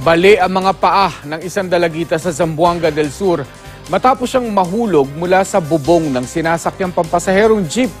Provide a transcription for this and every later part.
Bali ang mga paa ng isang dalagita sa Zamboanga del Sur matapos siyang mahulog mula sa bubong ng sinasakyang pampasaherong jeep.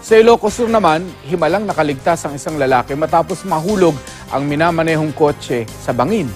Sa Ilocos Sur naman, himalang nakaligtas ang isang lalaki matapos mahulog ang minamanehong kotse sa bangin.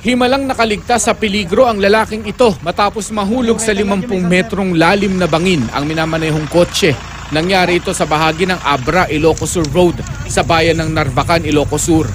Himalang nakaligtas sa peligro ang lalaking ito matapos mahulog sa 50 metrong lalim na bangin ang minamanehong kotse. Nangyari ito sa bahagi ng Abra, Ilocos Sur Road sa bayan ng Narvacan, Ilocos Sur.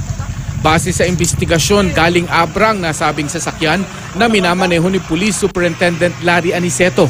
Base sa investigasyon, galing Abra ang nasabing sasakyan na minamaneho ni Police Superintendent Larry Aniceto.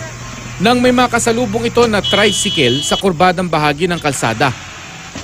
Nang may makasalubong ito na tricycle sa kurbadang bahagi ng kalsada.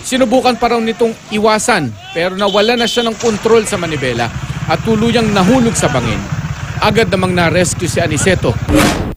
Sinubukan pa raw nitong iwasan pero nawala na siya ng kontrol sa manibela at tuluyang nahulog sa bangin. Agad namang na-rescue si Aniceto.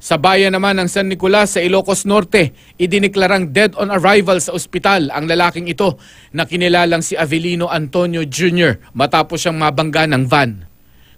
Sa bayan naman ng San Nicolas sa Ilocos Norte, idiniklarang dead on arrival sa ospital ang lalaking ito na kinilalang si Avelino Antonio Jr. matapos siyang mabangga ng van.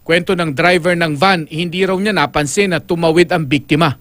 Kwento ng driver ng van, hindi raw niya napansin na tumawid ang biktima.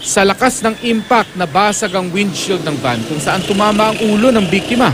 Sa lakas ng impact, nabasag ang windshield ng van kung saan tumama ang ulo ng biktima.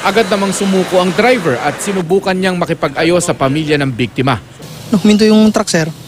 Agad namang sumuko ang driver at sinubukan niyang makipag-ayos sa pamilya ng biktima. Huminto yung truck, sir.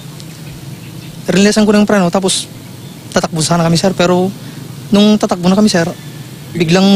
Relasan ko ng preno, tapos tatakbo sana kami, sir. Pero nung tatakbo na kami, sir, biglang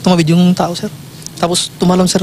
tumawid yung tao, sir. Tapos tumalon, sir.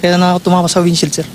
Kaya na tumama sa windshield, sir.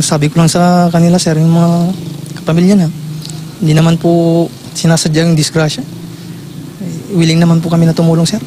Sabi ko lang sa kanila, sir, yung mga kapamilya na, hindi naman po sinasadyang disgrasya. Eh, Willing naman po kami na tumulong, sir.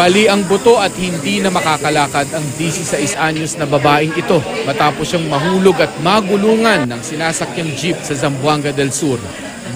Bali ang buto at hindi na makakalakad ang 16 anyos na babaeng ito matapos siyang mahulog at magulungan ng sinasakyang jeep sa Zamboanga del Sur.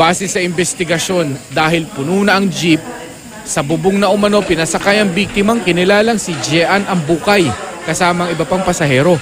Base sa investigasyon, dahil puno na ang jeep, sa bubong na umano pinasakay ang biktimang kinilalang si Jean Ambukay kasama ang iba pang pasahero.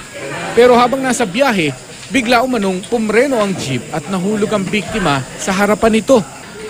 Pero habang nasa biyahe, bigla umanong pumreno ang jeep at nahulog ang biktima sa harapan nito.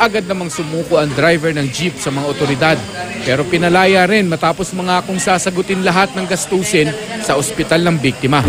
Agad namang sumuko ang driver ng jeep sa mga otoridad. Pero pinalaya rin matapos mga akong sasagutin lahat ng gastusin sa ospital ng biktima.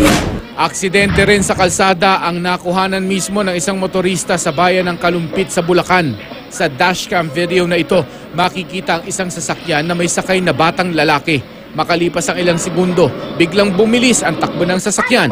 Aksidente rin sa kalsada ang nakuhanan mismo ng isang motorista sa bayan ng Kalumpit sa Bulacan. Sa dashcam video na ito, makikita ang isang sasakyan na may sakay na batang lalaki. Makalipas ang ilang segundo, biglang bumilis ang takbo ng sasakyan.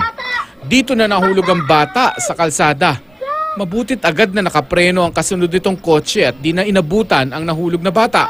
Dito na nahulog ang bata sa kalsada. Mabutit agad na nakapreno ang kasunod nitong kotse at di na inabutan ang nahulog na bata.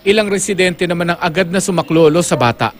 Ilang residente naman ang agad na sumaklolo sa bata.